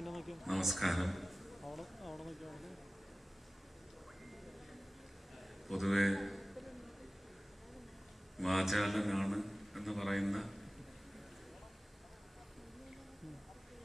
നമസ്കാരം. പൊതുവെ വാചാലനാണ് എന്ന് പറയുന്ന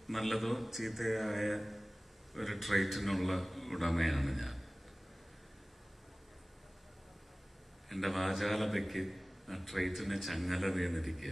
നല്ലതോ ചീത്തയായ ഒരു ട്രൈറ്റിനുള്ള ഉടമയാണ് ഞാൻ. എന്റെ വാചാലതയ്ക്ക് ആ ട്രൈറ്റിന് ചങ്ങല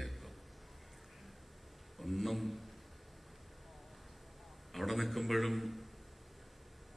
ഇപ്പൊ. ഒന്നും നിൽക്കുമ്പോഴും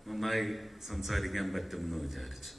നന്നായി സംസാരിക്കാൻ പറ്റുമെന്ന് വിചാരിച്ചു.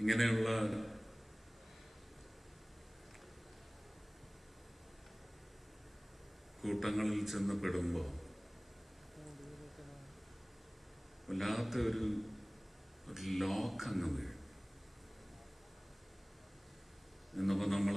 ഇങ്ങനെയുള്ള കൂട്ടങ്ങളിൽ ചെന്ന് പെടുമ്പോൾ വല്ലാത്ത ഒരു ഒരു ലോക്ക് അങ്ങ് വീഴും. എന്നപ്പോ നമ്മൾ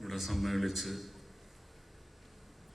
ഇവിടെ സമ്മേളിച്ച്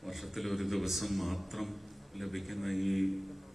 വർഷത്തിൽ ഒരു ദിവസം മാത്രം ലഭിക്കുന്ന ഈ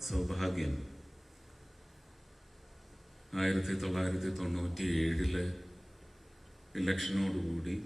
സൗഭാഗ്യം ആയിരത്തി തൊള്ളായിരത്തി തൊണ്ണൂറ്റി ഏഴിലെ ഇലക്ഷനോടുകൂടി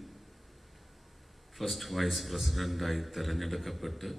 ഫസ്റ്റ് വൈസ് പ്രസിഡന്റായി തെരഞ്ഞെടുക്കപ്പെട്ട്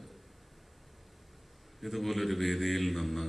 ഇതുപോലൊരു വേദിയിൽ നിന്ന്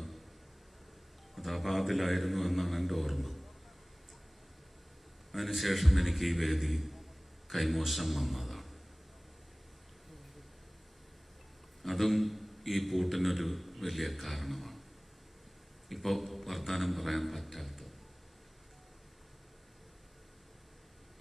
അത് എന്നാണ് എന്റെ ഓർമ്മ. അതിനുശേഷം എനിക്ക് ഈ വേദി കൈമോശം വന്നതാണ് അതും ഈ പൂട്ടിനൊരു വലിയ കാരണമാണ്. ഇപ്പോൾ വർത്താനം പറയാൻ പറ്റാത്ത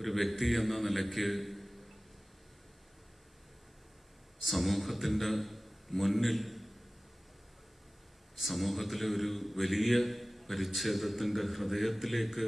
ഒരു വ്യക്തി എന്ന നിലയ്ക്ക് സമൂഹത്തിന്റെ മുന്നിൽ സമൂഹത്തിലെ ഒരു വലിയ പരിച്ഛേദത്തിന്റെ ഹൃദയത്തിലേക്ക്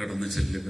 കടന്നു ചെല്ലുക.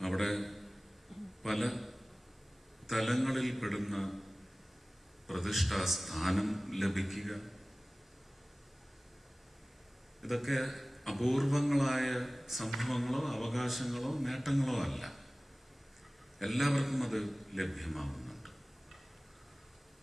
അവിടെ പല തലങ്ങളിൽ പെടുന്ന പ്രതിഷ്ഠാ സ്ഥാനം ലഭിക്കുക. ഇതൊക്കെ അപൂർവങ്ങളായ സംഭവങ്ങളോ അവകാശങ്ങളോ നേട്ടങ്ങളോ അല്ല. എല്ലാവർക്കും അത് ലഭ്യമാകുന്നുണ്ട്.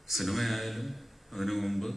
സിനിമയായാലും അതിനു മുമ്പ്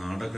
നാടക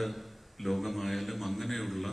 ലോകമായാലും അങ്ങനെയുള്ള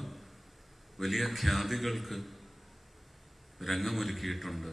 വലിയ ഖ്യാതികൾക്ക് രംഗമൊരുക്കിയിട്ടുണ്ട്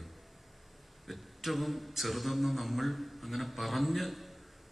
ഏറ്റവും ചെറുതെന്ന് നമ്മൾ അങ്ങനെ പറഞ്ഞ്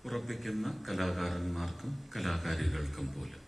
ഉറപ്പിക്കുന്ന കലാകാരന്മാർക്കും കലാകാരികൾക്കും പോലും.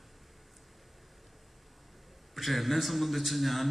പക്ഷെ എന്നെ സംബന്ധിച്ച് ഞാൻ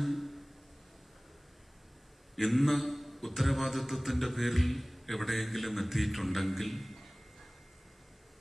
ഇന്ന് ഉത്തരവാദിത്വത്തിന്റെ പേരിൽ എവിടെയെങ്കിലും എത്തിയിട്ടുണ്ടെങ്കിൽ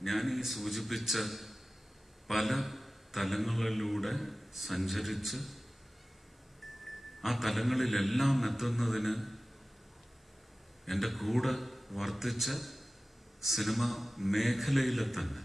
ഞാൻ ഈ സൂചിപ്പിച്ച പല തലങ്ങളിലൂടെ സഞ്ചരിച്ച് ആ തലങ്ങളിലെല്ലാം എത്തുന്നതിന് എന്റെ കൂടെ വർത്തിച്ച സിനിമ മേഖലയിലെ തന്നെ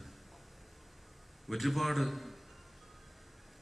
ഒരുപാട്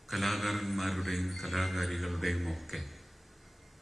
കലാകാരന്മാരുടെയും കലാകാരികളുടെയും ഒക്കെ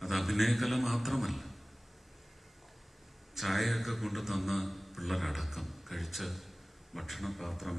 അത് അഭിനയകല മാത്രമല്ല ചായയൊക്കെ കൊണ്ട് തന്ന പിള്ളേരടക്കം കഴിച്ച ഭക്ഷണപാത്രം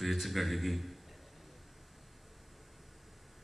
തേച്ച് കഴുകി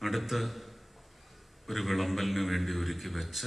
അടുത്ത ഒരു വിളമ്പലിന് വേണ്ടി ഒരുക്കി വെച്ച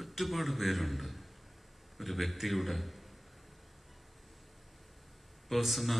ഒരുപാട് പേരുണ്ട്. ഒരു വ്യക്തിയുടെ persona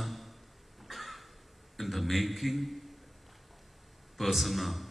in the making persona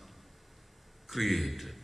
create.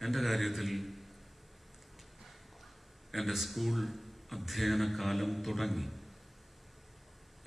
എന്റെ കാര്യത്തിൽ എന്റെ സ്കൂൾ അധ്യയന കാലം തുടങ്ങി.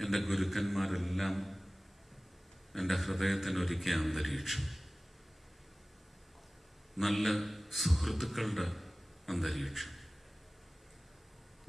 എന്റെ ഗുരുക്കന്മാരെല്ലാം എന്റെ ഹൃദയത്തിനൊരുക്കിയ അന്തരീക്ഷം. നല്ല സുഹൃത്തുക്കളുടെ അന്തരീക്ഷം.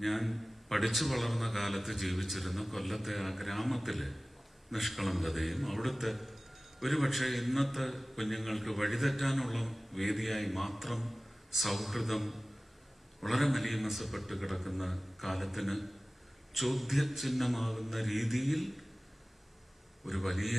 ഞാൻ പഠിച്ചു വളർന്ന കാലത്ത് ജീവിച്ചിരുന്ന കൊല്ലത്തെ ആ ഗ്രാമത്തിലെ നിഷ്കളങ്കതയും അവിടുത്തെ ഒരുപക്ഷെ ഇന്നത്തെ കുഞ്ഞുങ്ങൾക്ക് വഴിതെറ്റാനുള്ള വേദിയായി മാത്രം സൗഹൃദം വളരെ മലീമസപ്പെട്ട് കിടക്കുന്ന കാലത്തിന് ചോദ്യചിഹ്നമാകുന്ന രീതിയിൽ ഒരു വലിയ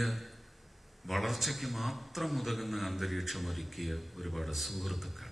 വളർച്ചയ്ക്ക് മാത്രം ഉതകുന്ന അന്തരീക്ഷം ഒരുക്കിയ ഒരുപാട് സുഹൃത്തുക്കൾ.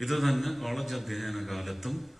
ഇത് തന്നെ കോളേജ് അധ്യയന കാലത്തും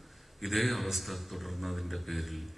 ഇതേ അവസ്ഥ തുടർന്നതിന്റെ പേരിൽ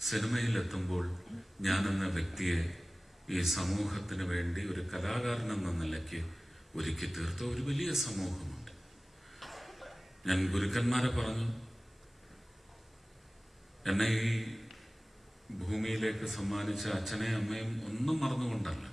സിനിമയിൽ സിനിമയിലെത്തുമ്പോൾ ഞാനെന്ന വ്യക്തിയെ ഈ സമൂഹത്തിന് വേണ്ടി ഒരു കലാകാരൻ എന്ന നിലയ്ക്ക് ഒരുക്കി തീർത്ത ഒരു വലിയ സമൂഹമുണ്ട്. ഞാൻ ഗുരുക്കന്മാരെ പറഞ്ഞു എന്നെ ഈ ഭൂമിയിലേക്ക് സമ്മാനിച്ച അച്ഛനെയും അമ്മയും ഒന്നും മറന്നുകൊണ്ടല്ല.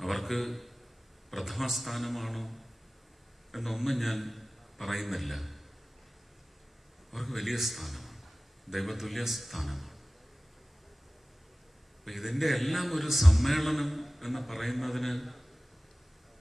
അവർക്ക് പ്രഥമ സ്ഥാനമാണോ എന്നൊന്നും ഞാൻ പറയുന്നില്ല. അവർക്ക് വലിയ സ്ഥാനമാണ്. ദൈവതുല്യ സ്ഥാനമാണ്. ഇതിന്റെ എല്ലാം ഒരു സമ്മേളനം എന്ന് പറയുന്നതിന്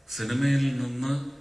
സിനിമയിൽ നിന്ന്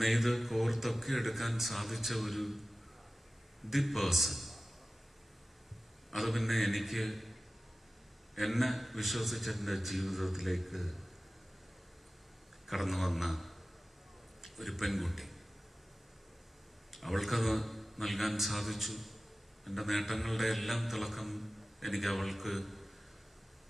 നെയ്ത് കോർത്തൊക്കെ എടുക്കാൻ സാധിച്ച ഒരു ദി പേഴ്സൺ. അത് പിന്നെ എനിക്ക് എന്നെ വിശ്വസിച്ച് എന്റെ ജീവിതത്തിലേക്ക് കടന്നു വന്ന ഒരു പെൺകുട്ടി. അവൾക്കത് നൽകാൻ സാധിച്ചു. എന്റെ നേട്ടങ്ങളുടെ എല്ലാം തിളക്കം എനിക്ക് അവൾക്ക്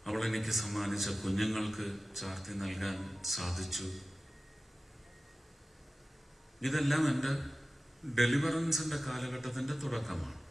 അവൾ എനിക്ക് സമ്മാനിച്ച കുഞ്ഞുങ്ങൾക്ക് ചാർത്തി നൽകാൻ സാധിച്ചു. ഇതെല്ലാം എന്റെ ഡെലിവറൻസിന്റെ കാലഘട്ടത്തിന്റെ തുടക്കമാണ്.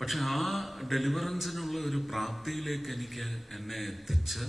പക്ഷെ ആ ഡെലിവറൻസിനുള്ള ഒരു പ്രാപ്തിയിലേക്ക് എനിക്ക് എന്നെ എത്തിച്ച്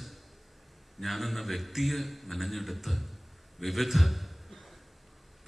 ഞാനെന്ന വ്യക്തിയെ മെനഞ്ഞെടുത്ത് വിവിധ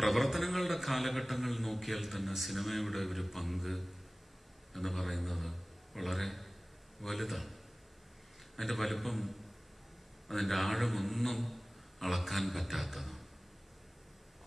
പ്രവർത്തനങ്ങളുടെ കാലഘട്ടങ്ങൾ നോക്കിയാൽ തന്നെ സിനിമയുടെ ഒരു പങ്ക് എന്ന് പറയുന്നത് വളരെ വലുതാണ്. അതിന്റെ വലുപ്പം അതിന്റെ ആഴമൊന്നും അളക്കാൻ പറ്റാത്തതാണ്.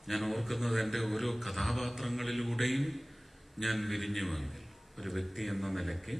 ഞാൻ ഓർക്കുന്നത് എന്റെ ഓരോ കഥാപാത്രങ്ങളിലൂടെയും ഞാൻ വിരിഞ്ഞുവെങ്കിൽ ഒരു വ്യക്തി എന്ന നിലയ്ക്ക്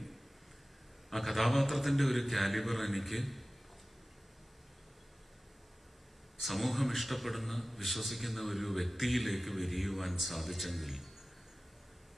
ആ കഥാപാത്രത്തിന്റെ ഒരു കാലിബർ എനിക്ക് സമൂഹം ഇഷ്ടപ്പെടുന്ന വിശ്വസിക്കുന്ന ഒരു വ്യക്തിയിലേക്ക് വിരിയുവാൻ സാധിച്ചെങ്കിൽ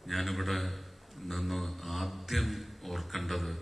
ഞാനിവിടെ നിന്ന് ആദ്യം ഓർക്കേണ്ടത്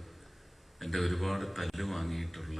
എന്റെ ഒരുപാട് തല്ല് വാങ്ങിയിട്ടുള്ള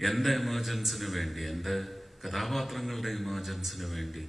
എന്റെ എമർജൻസിന് വേണ്ടി എന്റെ കഥാപാത്രങ്ങളുടെ എമർജൻസിന് വേണ്ടി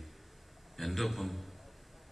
എന്റെ ഒപ്പം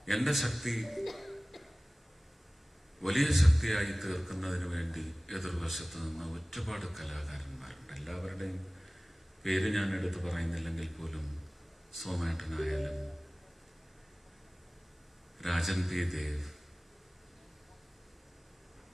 എന്റെ ശക്തി വലിയ ശക്തിയായി തീർക്കുന്നതിന് വേണ്ടി എതിർവശത്ത് നിന്ന് ഒരുപാട് കലാകാരന്മാരുണ്ട്. എല്ലാവരുടെയും പേര് ഞാൻ എടുത്തു പറയുന്നില്ലെങ്കിൽ പോലും സോമേട്ടനായാലും Rajan P Dev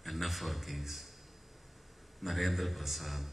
N F Varghese Narendraprasad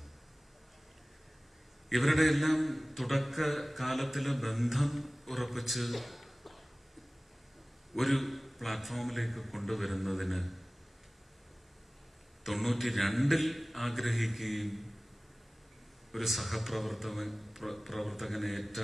ഇവരുടെ എല്ലാം തുടക്ക കാലത്തിലെ ബന്ധം ഉറപ്പിച്ച് ഒരു പ്ലാറ്റ്ഫോമിലേക്ക് കൊണ്ടുവരുന്നതിന് തൊണ്ണൂറ്റി രണ്ടിൽ ആഗ്രഹിക്കുകയും ഒരു സഹപ്രവർത്തക പ്ര- പ്രവർത്തകനേറ്റ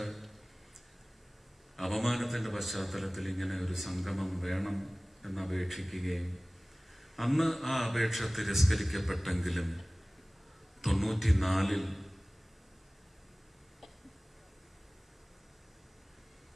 അപമാനത്തിന്റെ പശ്ചാത്തലത്തിൽ ഇങ്ങനെ ഒരു സംഗമം വേണം എന്ന് അപേക്ഷിക്കുകയും അന്ന് ആ അപേക്ഷ തിരസ്കരിക്കപ്പെട്ടെങ്കിലും തൊണ്ണൂറ്റിനാലിൽ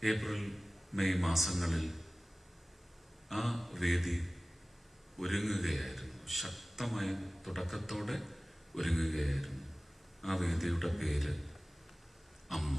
ഏപ്രിൽ മെയ് മാസങ്ങളിൽ ആ വേദി ഒരുങ്ങുകയായിരുന്നു. ശക്തമായ തുടക്കത്തോടെ ഒരുങ്ങുകയായിരുന്നു. ആ വേദിയുടെ പേര് അമ്മ.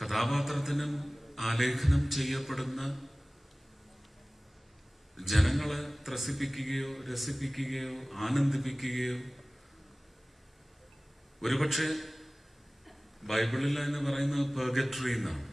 കഥാപാത്രത്തിനും ആലേഖനം ചെയ്യപ്പെടുന്ന ജനങ്ങളെ ത്രസിപ്പിക്കുകയോ രസിപ്പിക്കുകയോ ആനന്ദിപ്പിക്കുകയോ ഒരുപക്ഷെ ബൈബിളിൽ എന്ന് പറയുന്നത് പെർഗറ്ററി എന്നാണ്.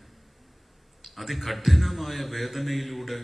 അതികഠിനമായ വേദനയിലൂടെ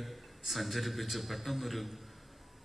സഞ്ചരിപ്പിച്ച് പെട്ടെന്നൊരു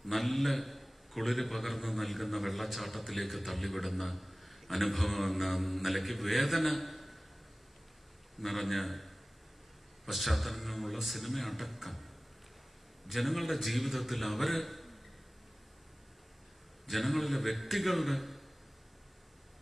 നല്ല കുളിര് പകർന്ന് നൽകുന്ന വെള്ളച്ചാട്ടത്തിലേക്ക് തള്ളിവിടുന്ന അനുഭവം നിലയ്ക്ക് വേദന നിറഞ്ഞ പശ്ചാത്തലങ്ങളുള്ള സിനിമ അടക്കം. ജനങ്ങളുടെ ജീവിതത്തിൽ അവർ ജനങ്ങളിലെ വ്യക്തികളുടെ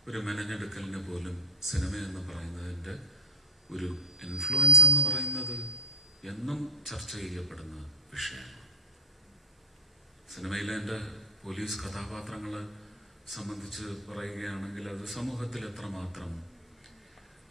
ഒരു മെനഞ്ഞെടുക്കലിന് പോലും സിനിമ എന്ന് പറയുന്നതിന്റെ ഒരു ഇൻഫ്ലുവൻസ് എന്ന് പറയുന്നത് എന്നും ചർച്ച ചെയ്യപ്പെടുന്ന വിഷയമാണ്. സിനിമയിലെ എന്റെ പോലീസ് കഥാപാത്രങ്ങളെ സംബന്ധിച്ച് പറയുകയാണെങ്കിൽ അത് സമൂഹത്തിൽ എത്രമാത്രം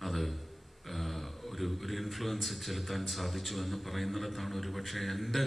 അത് ഒരു ഒരു ഇൻഫ്ലുവൻസ് ചെലുത്താൻ സാധിച്ചു എന്ന് പറയുന്നിടത്താണ് ഒരുപക്ഷെ എന്റെ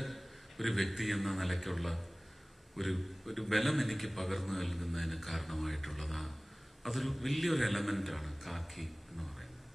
ഒരു വ്യക്തി എന്ന നിലയ്ക്കുള്ള ഒരു ഒരു ബലം എനിക്ക് പകർന്നു നൽകുന്നതിന് കാരണമായിട്ടുള്ളത്. അതൊരു വലിയൊരു എലമെന്റാണ് കാക്കി എന്ന് പറയുന്നത്.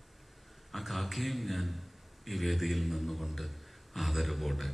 ആ കാക്കിയും ഞാൻ ഈ വേദിയിൽ നിന്നുകൊണ്ട് ആദരവോടെ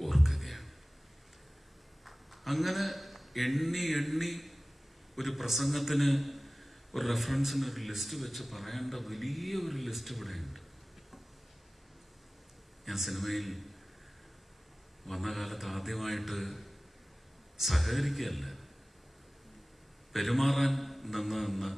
ഓർക്കുകയാണ്. അങ്ങനെ എണ്ണി എണ്ണി ഒരു പ്രസംഗത്തിന് ഒരു റെഫറൻസിന് ഒരു ലിസ്റ്റ് വെച്ച് പറയേണ്ട വലിയ ഒരു ലിസ്റ്റ് ഇവിടെയുണ്ട്. ഞാൻ സിനിമയിൽ വന്ന കാലത്ത് ആദ്യമായിട്ട് സഹകരിക്കുകയല്ല. പെരുമാറാൻ നിന്ന് നിന്ന്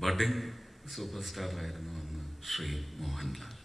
ബഡിങ് സൂപ്പർ സ്റ്റാർ ആയിരുന്നു അന്ന് ശ്രീ മോഹൻലാൽ.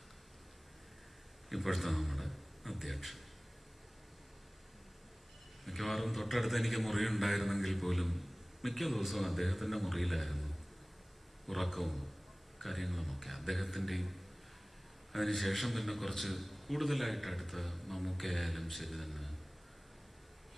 ഇപ്പോഴത്തെ നമ്മുടെ അധ്യക്ഷൻ. മിക്കവാറും തൊട്ടടുത്ത് എനിക്ക് മുറി മുറിയുണ്ടായിരുന്നെങ്കിൽ പോലും മിക്ക ദിവസവും അദ്ദേഹത്തിന്റെ മുറിയിലായിരുന്നു. ഉറക്കവും കാര്യങ്ങളുമൊക്കെ. അദ്ദേഹത്തിന്റെയും അതിനുശേഷം പിന്നെ കുറച്ച് കൂടുതലായിട്ട് അടുത്ത് മമ്മൂക്കയായാലും ശരി തന്നെ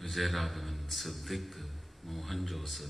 വിജയരാഘവൻ സിദ്ദിഖ് മോഹൻ ജോസ്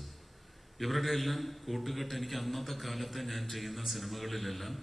ഇവരുടെ എല്ലാം കൂട്ടുകെട്ട് എനിക്ക് അന്നത്തെ കാലത്ത് ഞാൻ ചെയ്യുന്ന സിനിമകളിലെല്ലാം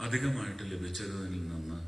അധികമായിട്ട് ലഭിച്ചതിൽ നിന്ന്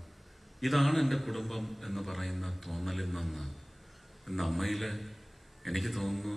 ഇതാണ് എന്റെ കുടുംബം എന്ന് പറയുന്ന തോന്നലിൽ നിന്ന് ഇന്ന് അമ്മയിൽ എനിക്ക് തോന്നുന്നു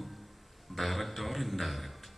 ഡയറക്റ്റ് ഓർ ഇൻഡയറക്റ്റ്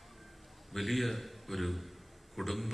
വലിയ ഒരു കുടുംബ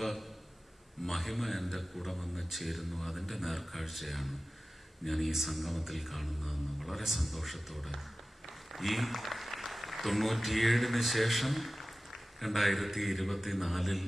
മഹിമ എന്റെ കൂടെ വന്ന് ചേരുന്നു. അതിന്റെ നേർക്കാഴ്ചയാണ് ഞാൻ ഈ സംഗമത്തിൽ കാണുന്നതെന്ന് വളരെ സന്തോഷത്തോടെ ഈ തൊണ്ണൂറ്റിയേഴിന് ശേഷം രണ്ടായിരത്തി ഇരുപത്തി നാലിൽ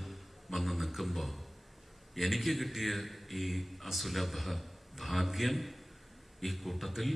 വന്ന് നിൽക്കുമ്പോൾ എനിക്ക് കിട്ടിയ ഈ അസുലഭ ഭാഗ്യം ഈ കൂട്ടത്തിൽ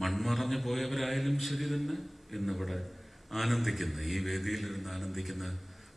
മൺമറഞ്ഞു പോയവരായാലും ശരി തന്നെ ഇന്നിവിടെ ആനന്ദിക്കുന്ന ഈ വേദിയിലിരുന്ന് ആനന്ദിക്കുന്ന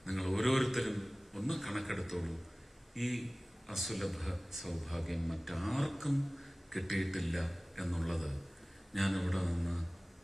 നിങ്ങൾ ഓരോരുത്തരും ഒന്ന് കണക്കെടുത്തോളൂ. ഈ അസുലഭ സൗഭാഗ്യം മറ്റാർക്കും കിട്ടിയിട്ടില്ല എന്നുള്ളത് ഞാനിവിടെ നിന്ന്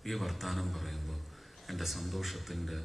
ഈ വർത്തമാനം പറയുമ്പോൾ എന്റെ സന്തോഷത്തിന്റെ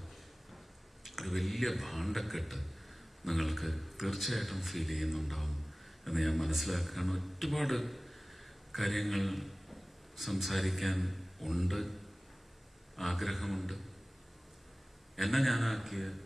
ഒരു വലിയ ഭാണ്ഡക്കെട്ട് നിങ്ങൾക്ക് തീർച്ചയായിട്ടും ഫീൽ ചെയ്യുന്നുണ്ടാവും എന്ന് ഞാൻ മനസ്സിലാക്കുകയാണ്. ഒരുപാട് കാര്യങ്ങൾ സംസാരിക്കാൻ ഉണ്ട് ആഗ്രഹമുണ്ട്. എന്നെ ഞാനാക്കിയ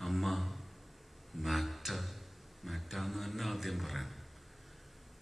അമ്മ മാക്ട മാക്ട എന്ന് തന്നെ ആദ്യം പറയാം.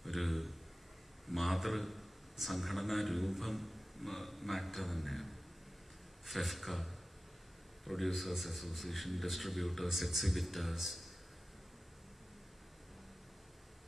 ഒരു മാതൃ സംഘടനാ രൂപം മ- മാക്ട തന്നെയാണ്. FEFKA producers association distributors exhibitors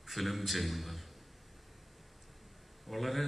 film chamber വളരെ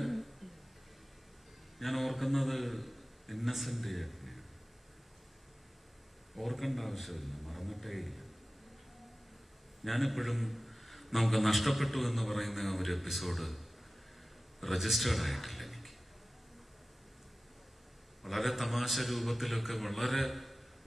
ഞാൻ ഓർക്കുന്നത് ഇന്നസെന്റ് ചേട്ടനെയാണ് ഓർക്കേണ്ട ആവശ്യമില്ല മറന്നിട്ടേ ഇല്ല. ഞാനെപ്പോഴും നമുക്ക് നഷ്ടപ്പെട്ടു എന്ന് പറയുന്ന ഒരു എപ്പിസോഡ് രജിസ്റ്റേർഡ് ആയിട്ടില്ല എനിക്ക്. വളരെ തമാശ രൂപത്തിലൊക്കെ വളരെ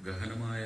ഗഹനമായ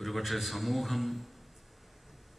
ഒരുപക്ഷെ സമൂഹം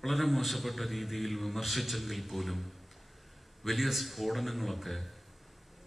വളരെ മോശപ്പെട്ട രീതിയിൽ വിമർശിച്ചെങ്കിൽ പോലും വലിയ സ്ഫോടനങ്ങളൊക്കെ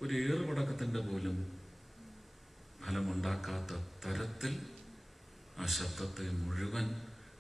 ഒരു ഏറുപടക്കത്തിന്റെ പോലും ഫലമുണ്ടാക്കാത്ത തരത്തിൽ ആ ശബ്ദത്തെ മുഴുവൻ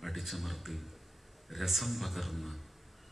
അടിച്ചമർത്തി രസം പകർന്ന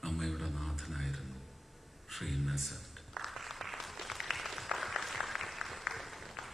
അമ്മയുടെ നാഥനായിരുന്നു ശ്രീ ഇന്നസെന്റ്.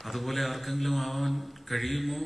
അതുപോലെ ആർക്കെങ്കിലും ആവാൻ കഴിയുമോ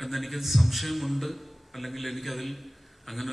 എന്നെനിക്ക് സംശയമുണ്ട്. അല്ലെങ്കിൽ എനിക്കതിൽ അങ്ങനെ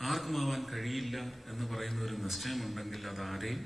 ഒരു ആർക്കും ആവാൻ കഴിയില്ല എന്ന് പറയുന്ന ഒരു നിശ്ചയമുണ്ടെങ്കിൽ അത് ആരെയും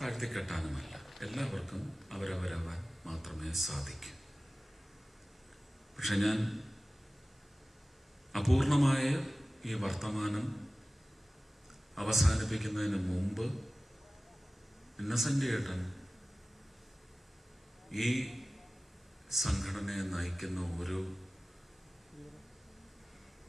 താഴ്ത്തിക്കെട്ടാനുമല്ല. എല്ലാവർക്കും അവരവരാവാൻ മാത്രമേ സാധിക്കൂ. പക്ഷെ ഞാൻ അപൂർണമായ ഈ വർത്തമാനം അവസാനിപ്പിക്കുന്നതിന് മുമ്പ് ഇന്നസെന്റ് ഏട്ടൻ ഈ സംഘടനയെ നയിക്കുന്ന ഒരു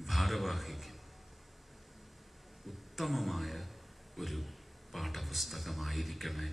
ഭാരവാഹിക്കും ഉത്തമമായ ഒരു പാഠപുസ്തകമായിരിക്കണേ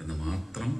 എന്ന് മാത്രം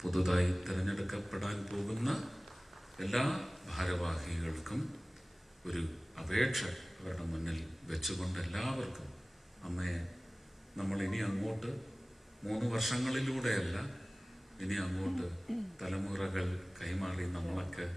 പുതുതായി തിരഞ്ഞെടുക്കപ്പെടാൻ പോകുന്ന എല്ലാ ഭാരവാഹികൾക്കും ഒരു അപേക്ഷ അവരുടെ മുന്നിൽ വെച്ചുകൊണ്ട് എല്ലാവർക്കും അമ്മയെ നമ്മൾ ഇനി അങ്ങോട്ട് മൂന്ന് വർഷങ്ങളിലൂടെയല്ല ഇനി അങ്ങോട്ട് തലമുറകൾ കൈമാറി നമ്മളൊക്കെ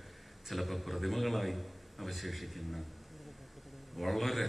ചിലപ്പോൾ പ്രതിമകളായി അവശേഷിക്കുന്ന വളരെ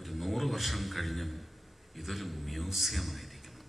ഒരു നൂറ് വർഷം കഴിഞ്ഞും ഇതൊരു മ്യൂസിയം ആയിരിക്കണം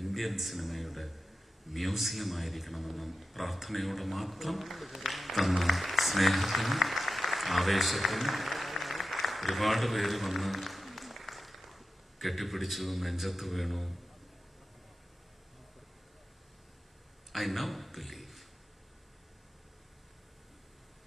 ഇന്ത്യൻ സിനിമയുടെ മ്യൂസിയം ആയിരിക്കണമെന്ന പ്രാർത്ഥനയോടെ മാത്രം തന്ന സ്നേഹത്തിനും ആവേശത്തിനും ഒരുപാട് പേര് വന്ന് കെട്ടിപ്പിടിച്ചു നെഞ്ചത്ത് വീണു. I now believe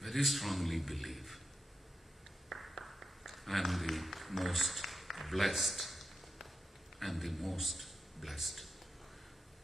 very strongly believe, Am the most blessed and the most blessed.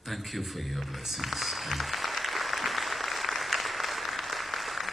Thank you for your blessings.